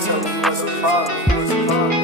tell me what's the problem. What's the problem?